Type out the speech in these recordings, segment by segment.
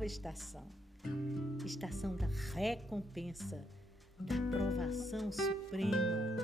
oitava estação, estação da recompensa, da provação suprema.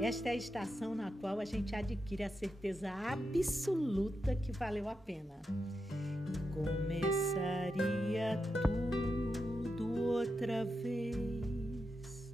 Esta é a estação na qual a gente adquire a certeza absoluta que valeu a pena. Começaria tudo outra vez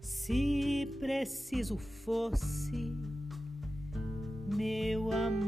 se preciso fosse, meu amor.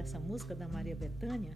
Dessa música da Maria Bethânia?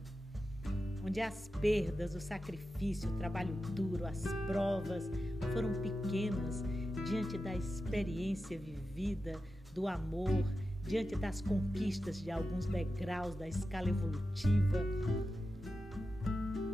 Onde as perdas, o sacrifício, o trabalho duro, as provas foram pequenas diante da experiência vivida, do amor, diante das conquistas de alguns degraus da escala evolutiva.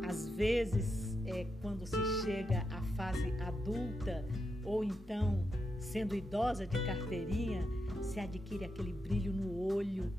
Às vezes, é, quando se chega à fase adulta, ou então sendo idosa de carteirinha, se adquire aquele brilho no olho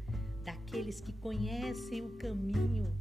daqueles que conhecem o caminho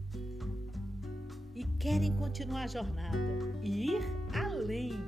e querem continuar a jornada e ir além.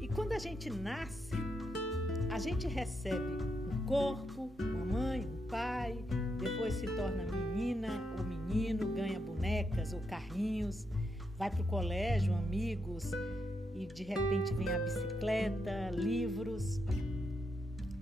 E quando a gente nasce, a gente recebe um corpo, uma mãe, um pai, depois se torna menina ou menino, ganha bonecas ou carrinhos, vai para o colégio, amigos, e de repente vem a bicicleta, livros.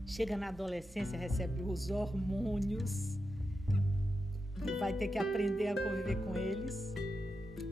Chega na adolescência, recebe os hormônios, vai ter que aprender a conviver com eles.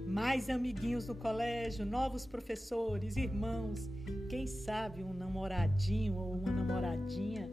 Mais amiguinhos no colégio, novos professores, irmãos, quem sabe um namoradinho ou uma namoradinha.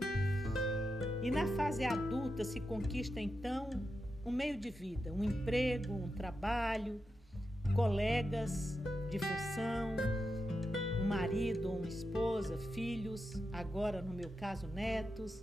E na fase adulta se conquista então um meio de vida, um emprego, um trabalho, colegas de função, marido uma esposa, filhos, agora no meu caso, netos.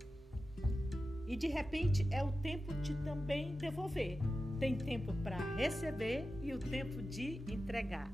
E de repente é o tempo de também devolver. Tem tempo para receber e o tempo de entregar.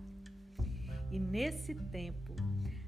E nesse tempo,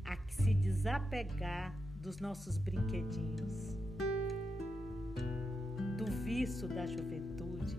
há que se desapegar dos nossos brinquedinhos, do vício da juventude,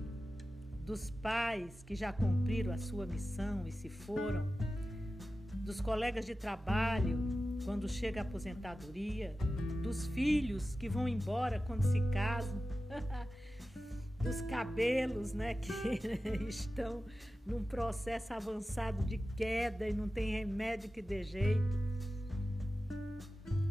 dos pais que já cumpriram a sua missão e se foram, dos colegas de trabalho quando chega a aposentadoria, dos filhos que vão embora quando se casam, dos cabelos, né, que estão num processo avançado de queda e não tem remédio que dê jeito.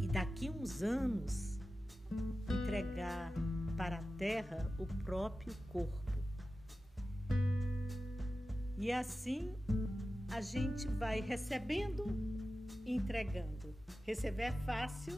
E daqui uns anos entregar para a terra o próprio corpo. E assim a gente vai recebendo e entregando. Receber é fácil,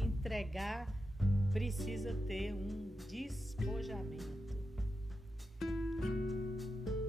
entregar precisa ter um despojamento.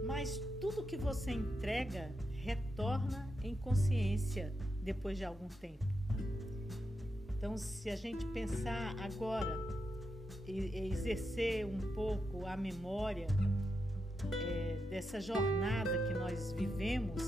Mas tudo que você entrega retorna em consciência depois de algum tempo. Então, se a gente pensar agora e exercer um pouco a memória é, dessa jornada que nós vivemos,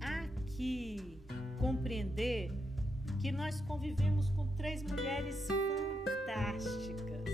há que compreender que nós convivemos com três mulheres fantásticas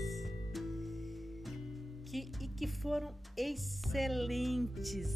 que, e que foram excelentes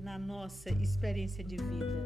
na nossa experiência de vida.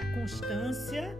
A constância,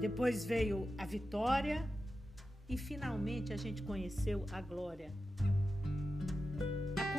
depois veio a vitória e finalmente a gente conheceu a glória.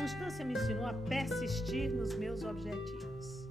Constância me ensinou a persistir nos meus objetivos.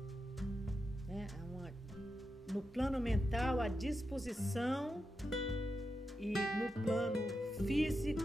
Né? No plano mental, a disposição e no plano físico,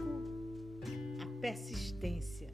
a persistência.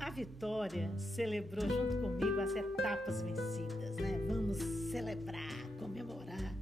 A Vitória celebrou junto comigo as etapas vencidas, né? Vamos celebrar, comemorar.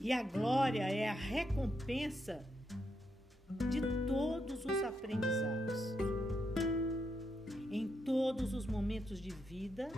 E a glória é a recompensa momentos de vida,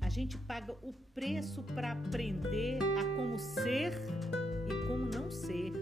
a gente paga o preço para aprender a como ser e como não ser.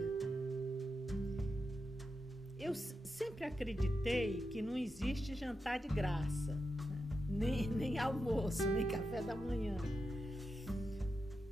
Eu sempre acreditei que não existe jantar de graça, né? nem, nem almoço, nem café da manhã.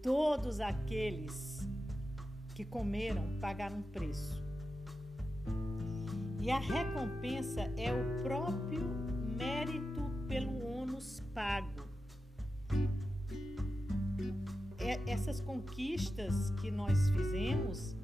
Todos aqueles que comeram pagaram preço. E a recompensa é o próprio mérito pelo ônus pago. Essas conquistas que nós fizemos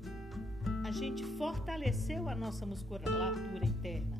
a gente fortaleceu a nossa musculatura interna,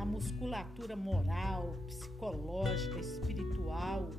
a musculatura moral, psicológica, espiritual,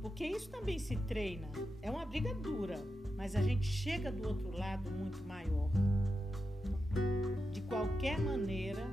porque isso também se treina. É uma briga dura, mas a gente chega do outro lado muito maior. De qualquer maneira,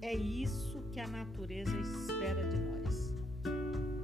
é isso que a natureza espera de nós.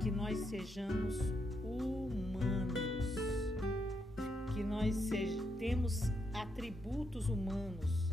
Que nós sejamos humanos. Que nós sej temos atributos humanos.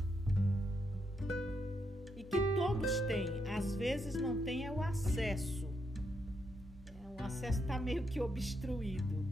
E que todos têm. Às vezes não tem é o acesso. É, o acesso está meio que obstruído.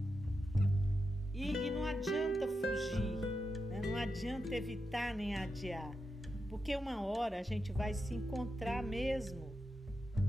E, e não adianta fugir, né? não adianta evitar nem adiar, porque uma hora a gente vai se encontrar mesmo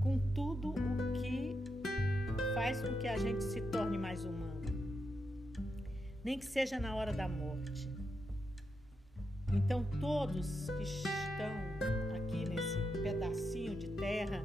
com tudo o que faz com que a gente se torne mais humano, nem que seja na hora da morte. Então, todos que estão aqui nesse pedacinho de terra,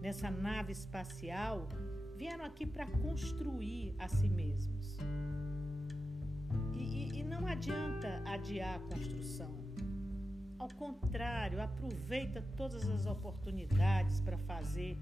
nessa nave espacial, vieram aqui para construir a si mesmos não adianta adiar a construção. Ao contrário, aproveita todas as oportunidades para fazer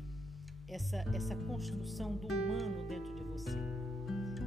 essa, essa construção do humano dentro de você.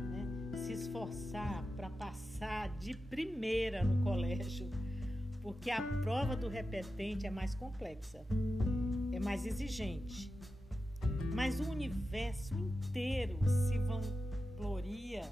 Né? Se esforçar para passar de primeira no colégio, porque a prova do repetente é mais complexa, é mais exigente. Mas o universo inteiro se vangloria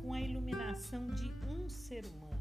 com a iluminação de um ser humano.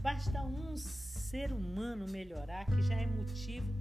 Basta um ser humano melhorar que já é motivo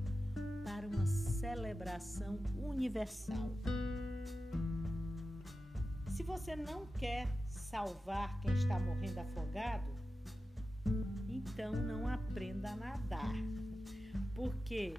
para uma celebração universal. Se você não quer salvar quem está morrendo afogado, então não aprenda a nadar. Porque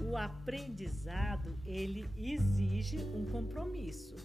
o aprendizado ele exige um compromisso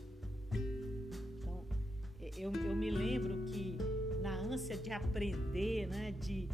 eu, eu me lembro que na ânsia de aprender, né, de,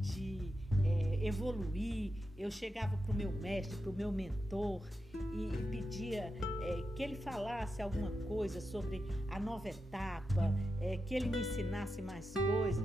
de é, evoluir, eu chegava para o meu mestre, para o meu mentor e, e pedia é, que ele falasse alguma coisa sobre a nova etapa, é, que ele me ensinasse mais coisas.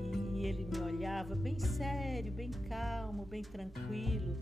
E, e ele me olhava bem sério, bem calmo, bem tranquilo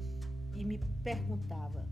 e me perguntava: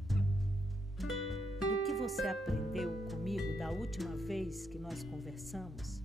você aprendeu comigo da última vez que nós conversamos?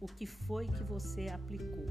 O que foi que você aplicou?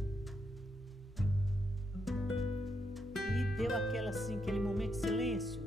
E deu aquela assim, aquele momento de silêncio.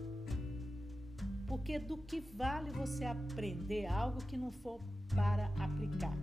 Porque do que vale você aprender algo que não for para aplicar?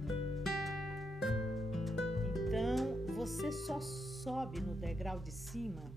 Então, você só sobe no degrau de cima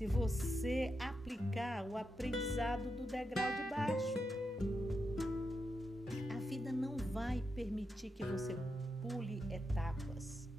se você aplicar o aprendizado do degrau de baixo. A vida não vai permitir que você pule etapas.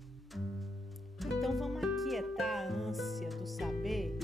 Então vamos aquietar a ânsia do saber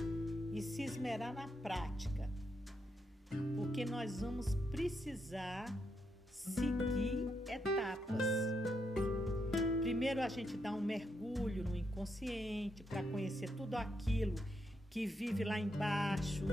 e se esmerar na prática, porque nós vamos precisar seguir etapas. Primeiro a gente dá um mergulho no inconsciente para conhecer tudo aquilo que vive lá embaixo,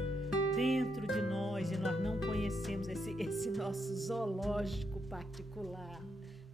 dentro de nós, e nós não conhecemos esse, esse nosso zoológico particular.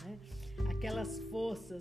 Né? Aquelas forças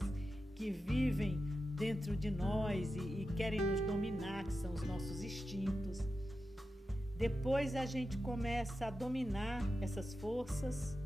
que vivem dentro de nós e, e querem nos dominar, que são os nossos instintos. Depois a gente começa a dominar essas forças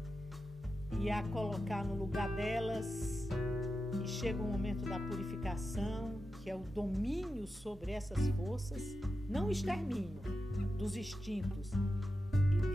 e a colocar no lugar delas, e chega o momento da purificação que é o domínio sobre essas forças, não o extermínio dos instintos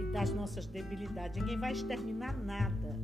e, das nossas debilidades. Ninguém vai exterminar nada.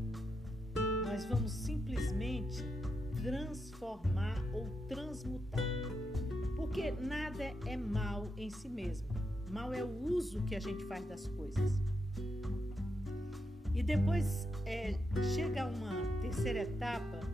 Nós vamos simplesmente transformar ou transmutar. Porque nada é mal em si mesmo. Mal é o uso que a gente faz das coisas. E depois é, chega uma terceira etapa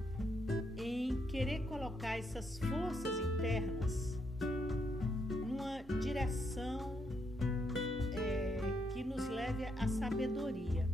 querer colocar essas forças internas numa direção é, que nos leve à sabedoria.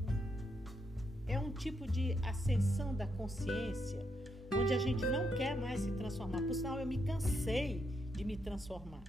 É um tipo de ascensão da consciência onde a gente não quer mais se transformar. Por sinal, eu me cansei de me transformar.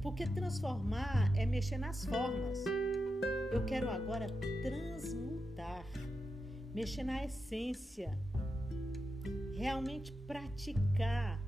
Porque transformar é mexer nas formas. Eu quero agora transmutar, mexer na essência realmente praticar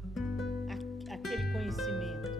aquele conhecimento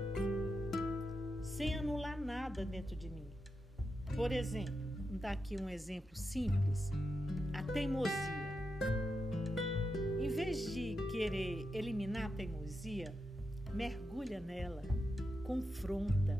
sem anular nada dentro de mim. Por exemplo, vou dar aqui um exemplo simples: a teimosia. Em vez de querer eliminar a teimosia, mergulha nela, confronta.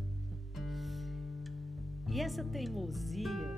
E essa teimosia,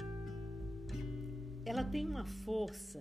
ela tem uma força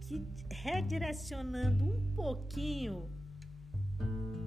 que redirecionando um pouquinho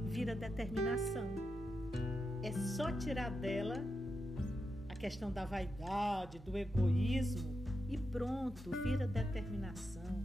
vira determinação. É só tirar dela a questão da vaidade, do egoísmo e pronto, vira determinação.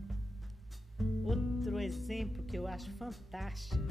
Outro exemplo que eu acho fantástico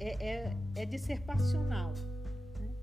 é, é, é de ser passional. Né?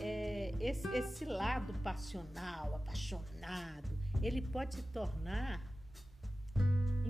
É, esse, esse lado passional, apaixonado, ele pode se tornar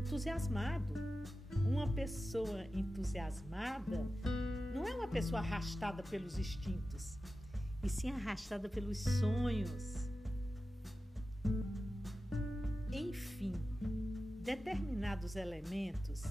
entusiasmado. Uma pessoa entusiasmada não é uma pessoa arrastada pelos instintos, e sim arrastada pelos sonhos. Enfim, determinados elementos,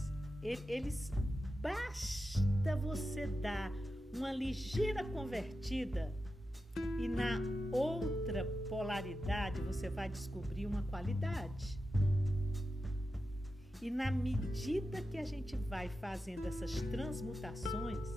eles basta você dar uma ligeira convertida e na outra polaridade você vai descobrir uma qualidade. E na medida que a gente vai fazendo essas transmutações,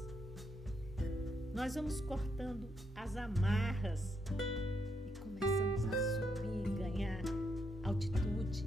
nós vamos cortando as amarras e começamos a subir, ganhar altitude.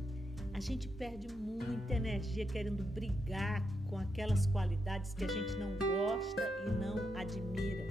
A gente perde muita energia querendo brigar com aquelas qualidades que a gente não gosta e não admira.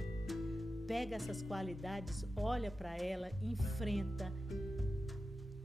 Pega essas qualidades, olha para ela, enfrenta,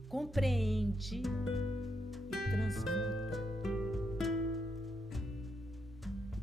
compreende transmuta.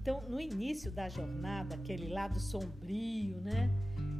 Então, no início da jornada, aquele lado sombrio, né?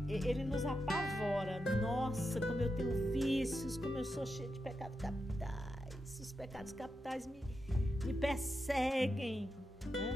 Ele nos apavora. Nossa, como eu tenho vícios, como eu sou cheio de pecados capitais. Os pecados capitais me, me perseguem, né?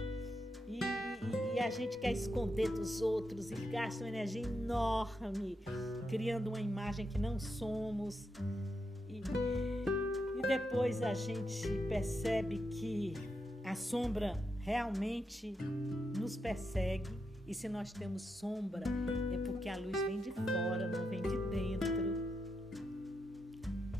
E, e, e, a gente quer esconder dos outros e gasta uma energia enorme criando uma imagem que não somos. E, depois a gente percebe que a sombra realmente nos persegue e se nós temos sombra é porque a luz vem de fora, não vem de dentro.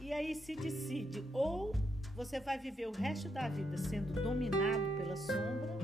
E aí se decide ou você vai viver o resto da vida sendo dominado pela sombra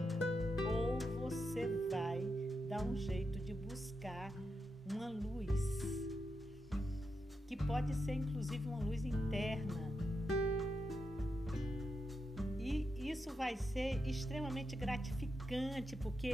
ou você vai dar um jeito de buscar pode ser inclusive uma luz interna. E isso vai ser extremamente gratificante, porque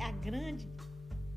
a grande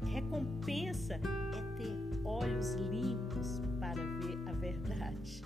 recompensa é ter olhos limpos para ver a verdade.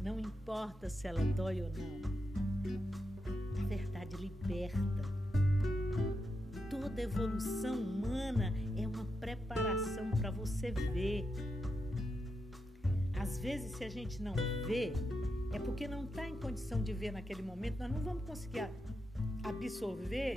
Não importa se ela dói ou não. A verdade liberta. Toda evolução humana é uma preparação para você ver vezes, se a gente não vê, é porque não está em condição de ver naquele momento, nós não vamos conseguir absorver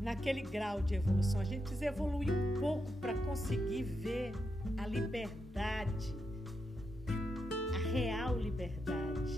naquele grau de evolução. A gente precisa evoluir um pouco para conseguir ver a liberdade, a real liberdade.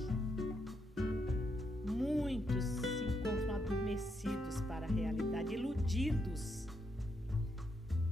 Muitos se encontram adormecidos para a realidade, iludidos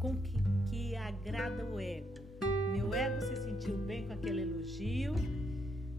com o que, que agrada o ego meu ego se sentiu bem com aquele elogio,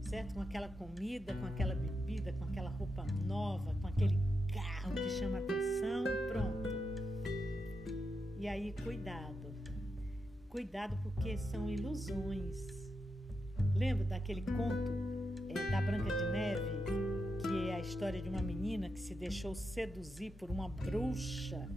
certo? Com aquela comida, com aquela bebida, com aquela roupa nova, com aquele carro que chama atenção, pronto. E aí, cuidado. Cuidado porque são ilusões. Lembra daquele conto é, da Branca de Neve, que é a história de uma menina que se deixou seduzir por uma bruxa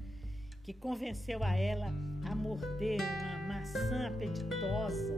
que convenceu a ela a morder uma maçã apetitosa.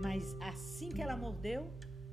Mas assim que ela mordeu,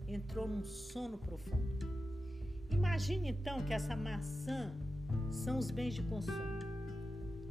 entrou num sono profundo. Imagine então que essa maçã são os bens de consumo,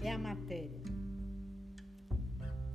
é a matéria.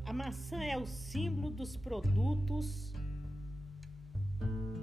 A maçã é o símbolo dos produtos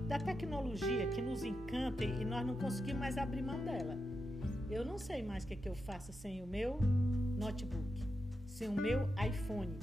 da tecnologia que nos encanta e nós não conseguimos mais abrir mão dela. Eu não sei mais o que, é que eu faço sem o meu notebook, sem o meu iPhone.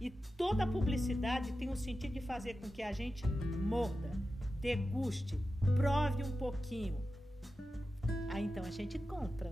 E toda publicidade tem o sentido de fazer com que a gente morda, deguste, prove um pouquinho. Aí então a gente compra.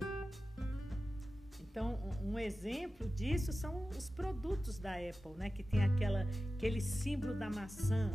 Então, um exemplo disso são os produtos da Apple, né? Que tem aquela, aquele símbolo da maçã.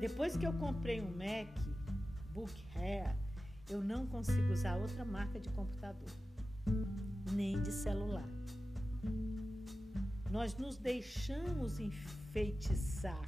Depois que eu comprei um MacBook Air, eu não consigo usar outra marca de computador, nem de celular. Nós nos deixamos enfeitiçar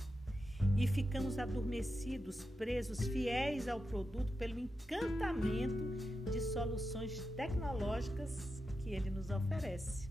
e ficamos adormecidos, presos, fiéis ao produto pelo encantamento de soluções tecnológicas que ele nos oferece.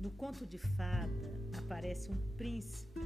No conto de fada aparece um príncipe.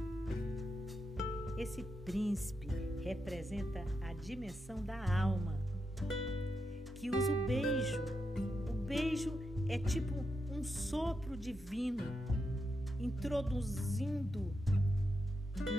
Esse príncipe representa a dimensão da alma, que usa o beijo. O beijo é tipo um sopro divino, introduzindo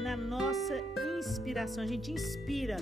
na nossa inspiração. A gente inspira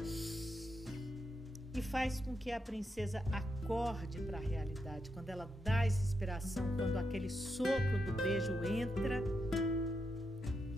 e faz com que a princesa acorde para a realidade. Quando ela dá essa inspiração, quando aquele sopro do beijo entra,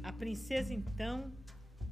a princesa então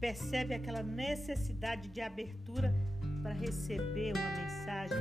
percebe aquela necessidade de abertura para receber uma mensagem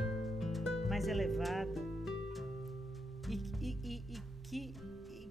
mais elevada e, e, e, e que,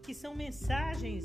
que são mensagens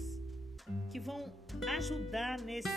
que vão ajudar nesse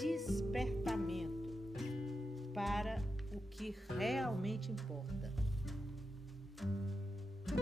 despertamento para o que realmente importa.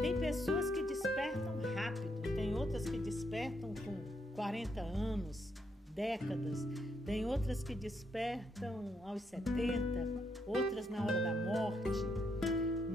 Tem pessoas que despertam rápido, tem outras que despertam com 40 anos, décadas, tem outras que despertam aos 70, outras na hora da morte,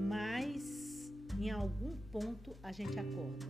mas em algum ponto a gente acorda.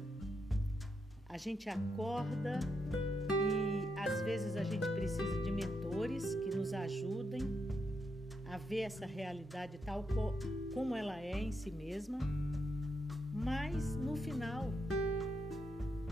A gente acorda e às vezes a gente precisa de mentores que nos ajudem a ver essa realidade tal como ela é em si mesma, mas no final,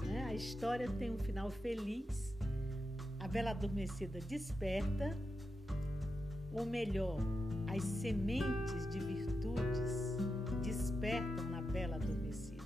né, a história tem um final feliz, a bela adormecida desperta, ou melhor, as sementes de virtudes despertam na bela adormecida.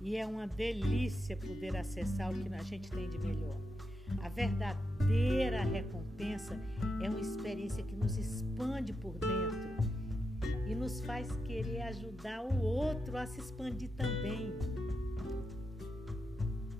E é uma delícia poder acessar o que a gente tem de melhor. A verdadeira recompensa é uma experiência que nos expande por dentro e nos faz querer ajudar o outro a se expandir também.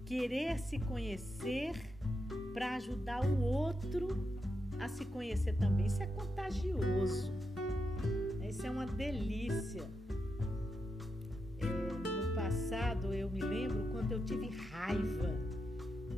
Querer se conhecer para ajudar o outro a se conhecer também. Isso é contagioso. Isso é uma delícia passado eu me lembro quando eu tive raiva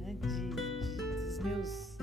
né, de, de, dos meus,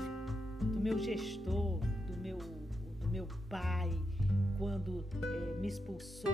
do meu gestor, do meu, do meu pai, quando é, me expulsou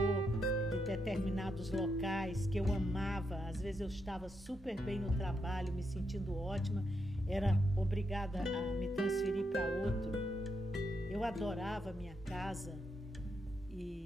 de determinados locais que eu amava. Às vezes eu estava super bem no trabalho, me sentindo ótima, era obrigada a me transferir para outro. Eu adorava minha casa e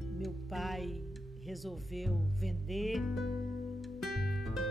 meu pai resolveu vender.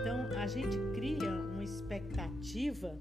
Então a gente cria uma expectativa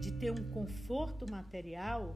de ter um conforto material,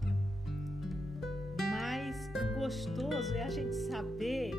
mas o gostoso é a gente saber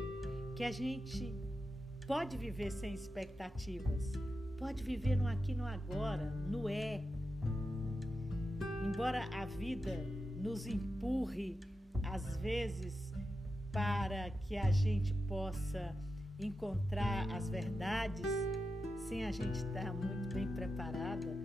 que a gente pode viver sem expectativas, pode viver no aqui no agora, no é. Embora a vida nos empurre às vezes para que a gente possa encontrar as verdades sem a gente estar muito bem preparada.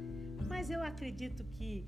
Mas eu acredito que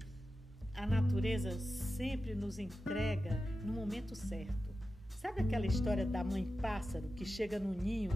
a natureza sempre nos entrega no momento certo. Sabe aquela história da mãe pássaro que chega no ninho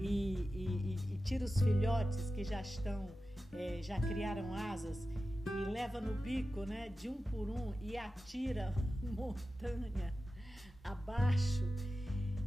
e, e, e tira os filhotes que já estão, é, já criaram asas e leva no bico, né, de um por um e atira montanha abaixo?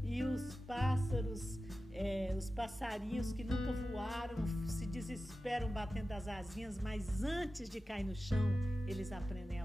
E os pássaros, é, os passarinhos que nunca voaram se desesperam batendo as asinhas, mas antes de cair no chão, eles aprendem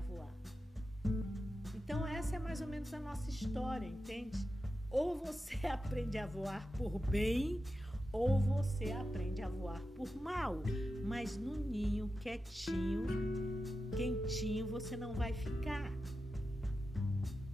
essa é mais ou menos a nossa história, entende? Ou você aprende a voar por bem, ou você aprende a voar por mal. Mas no ninho, quietinho, quentinho, você não vai ficar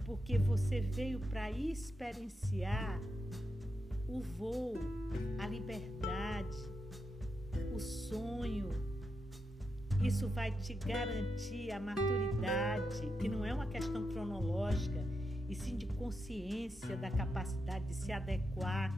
porque você veio para experienciar o voo, a liberdade, o sonho isso vai te garantir a maturidade, que não é uma questão cronológica, e sim de consciência da capacidade de se adequar,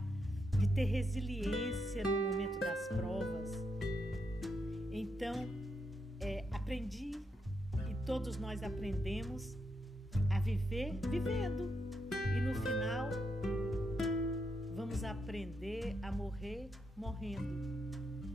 de ter resiliência no momento das provas. Então, é, aprendi e todos nós aprendemos a viver vivendo. E no final, vamos aprender a morrer morrendo.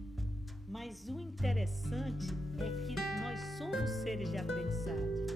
Mas o interessante é que nós somos seres de aprendizado.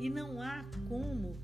E não há como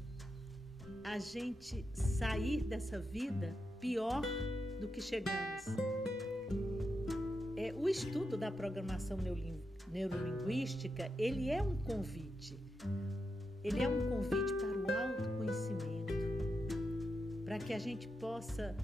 a gente sair dessa vida pior do que chegamos. É, o estudo da programação neurolinguística, ele é um convite. Ele é um convite para o autoconhecimento, para que a gente possa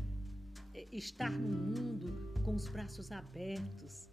é, estar no mundo com os braços abertos,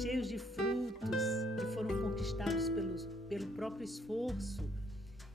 cheios de frutos que foram conquistados pelos, pelo próprio esforço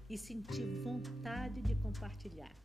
e sentir vontade de compartilhar.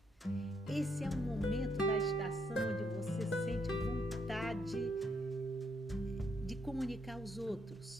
Esse é um momento da estação onde você sente vontade de comunicar aos outros.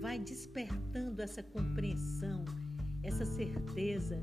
Vai despertando essa compreensão, essa certeza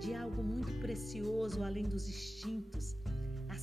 de algo muito precioso além dos instintos,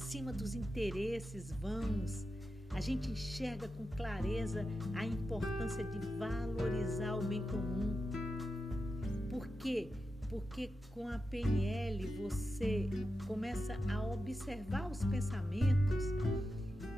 acima dos interesses vãos. A gente enxerga com clareza a importância de valorizar o bem comum. Por quê? Porque com a PNL você começa a observar os pensamentos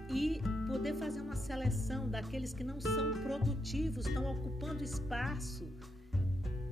e poder fazer uma seleção daqueles que não são produtivos, estão ocupando espaço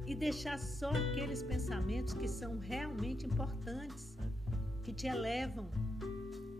e deixar só aqueles pensamentos que são realmente importantes, que te elevam,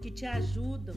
que te ajudam.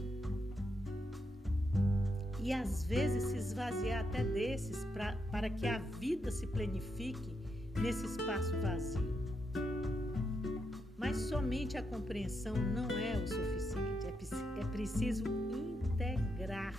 E às vezes se esvaziar até desses pra, para que a vida se planifique nesse espaço vazio. Mas somente a compreensão não é o suficiente, é, é preciso integrar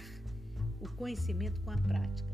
o conhecimento com a prática.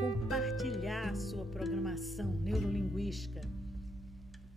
Compartilhar sua programação neurolinguística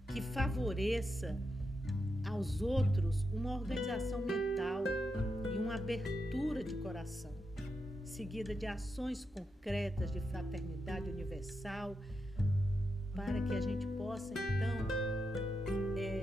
que favoreça aos outros uma organização mental e uma abertura de coração, seguida de ações concretas de fraternidade universal, para que a gente possa então é,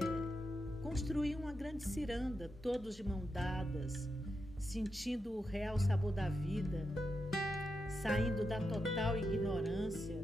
construir uma grande ciranda, todos de mão dadas, sentindo o real sabor da vida, saindo da total ignorância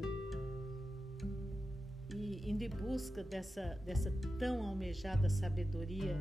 indo em busca dessa, dessa tão almejada sabedoria,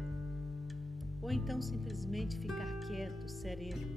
ou então simplesmente ficar quieto, sereno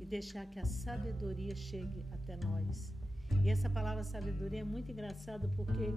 e deixar que a sabedoria chegue até nós. E essa palavra sabedoria é muito engraçada porque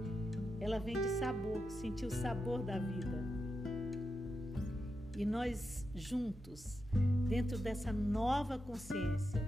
ela vem de sabor, sentir o sabor da vida. E nós juntos, dentro dessa nova consciência,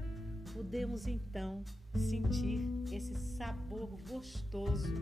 podemos então sentir esse sabor gostoso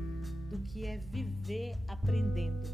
do que é viver aprendendo.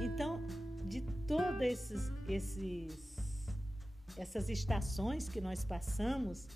Então, de todas esses, esses, essas estações que nós passamos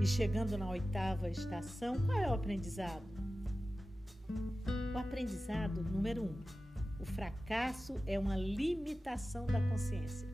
e chegando na oitava estação, qual é o aprendizado? O aprendizado número um: o fracasso é uma limitação da consciência.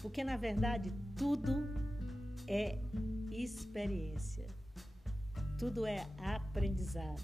Porque, na verdade, tudo é experiência. Tudo é aprendizado.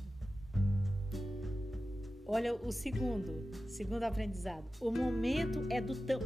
Olha o segundo, segundo aprendizado. O momento é do tão,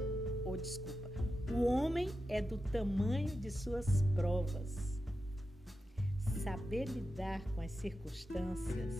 oh, desculpa. O homem é do tamanho de suas provas. Saber lidar com as circunstâncias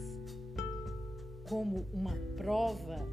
como uma prova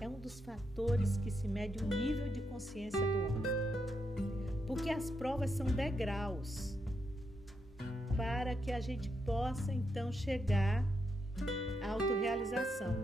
é um dos fatores que se mede o nível de consciência do homem. Porque as provas são degraus para que a gente possa então chegar à autorrealização.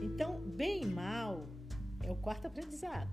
Então, bem e mal é o quarto aprendizado.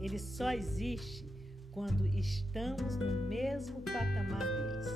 Ele só existe quando estamos no mesmo patamar deles.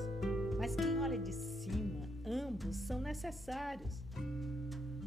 Mas quem olha de cima, ambos são necessários,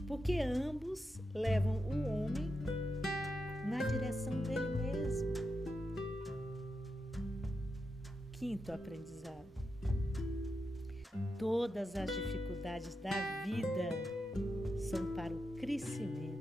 porque ambos levam o homem na direção dele mesmo quinto aprendizado. Todas as dificuldades da vida são para o crescimento.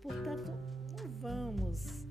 Portanto, não vamos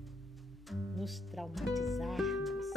nos traumatizarmos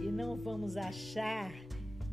E não vamos achar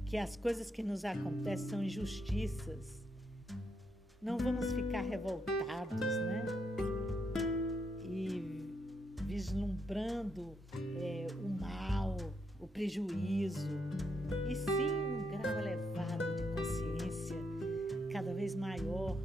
que as coisas que nos acontecem são injustiças. Não vamos ficar revoltados, né? Vislumbrando é, o mal, o prejuízo. E sim um grau elevado de consciência, cada vez maior,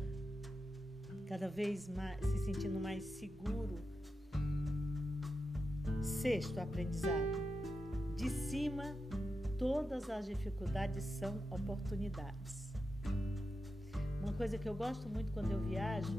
cada vez mais, se sentindo mais seguro Sexto aprendizado: de cima, todas as dificuldades são oportunidades. Uma coisa que eu gosto muito quando eu viajo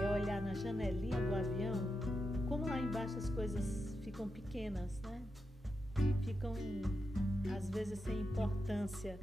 é olhar na janelinha do avião como lá embaixo as coisas ficam pequenas, né? Ficam às vezes sem importância.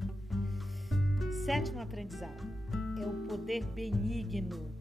Sétimo aprendizado é o poder benigno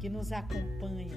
que nos acompanha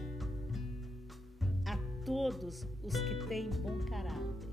todos os que têm bom caráter.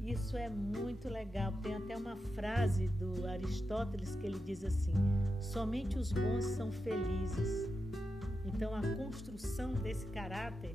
Isso é muito legal. Tem até uma frase do Aristóteles que ele diz assim: somente os bons são felizes. Então, a construção desse caráter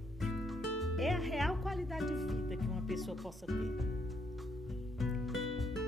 é a real qualidade de vida que uma pessoa possa ter.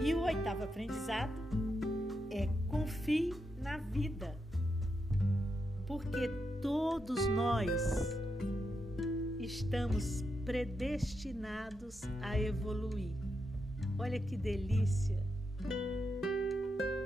E o oitavo aprendizado é confie na vida. Porque todos nós estamos predestinados a evoluir. Olha que delícia!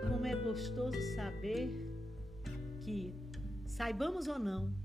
Como é gostoso saber que, saibamos ou não,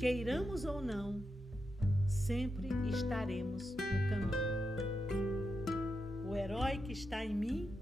queiramos ou não, sempre estaremos no caminho. O herói que está em mim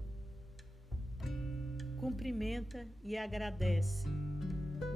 cumprimenta e agradece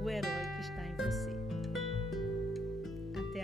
o herói que está em você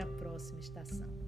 a próxima estação.